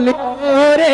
মনে করেছে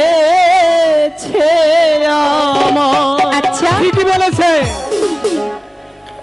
আচ্ছা। ঠিকই বলেছে।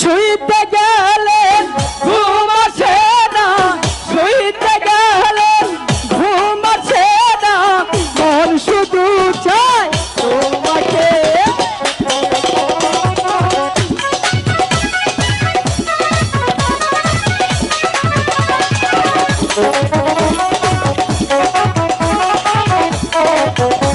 শুইতে গেলে ঘুম আসে না শুইতে গেলে ঘুম আসে না। মন শুধু চায় তোমাকে।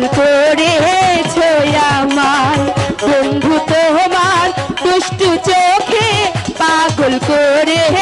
পাগল করেছ আমার বন্ধু তোমার দুষ্টু চোখে পাগল করে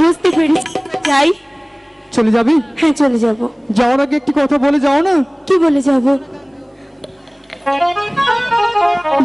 বুঝতে পেরেছি যাই। চলে যাবি? হ্যাঁ চলে যাব। যাওয়ার আগে একটি কথা বলে যাও না? কি বলে যাব?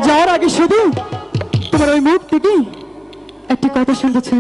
যাওয়ার আগে শুধু তোমার ওই মুখ থেকে একটি কথা শুনতেছে।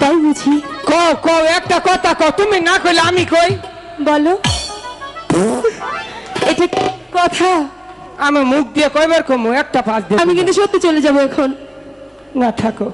তাই বুঝি। কও কও একটা কথা কও তুমি না কইলে আমি কই? বলো। এটা কথা? আমি মুখ দিয়ে কইবার কমু? একটা পাঁচ দিয়ে আমি কিন্তু সত্যি চলে যাব এখন। না থাকো।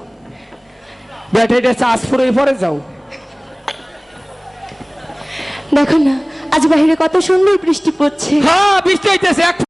ব্যাটারিটা চার্জ পুরো পরে যাও। দেখো না আজ বাহিরে কত সুন্দর বৃষ্টি পড়ছে। হ্যাঁ বৃষ্টি হইতেছে এক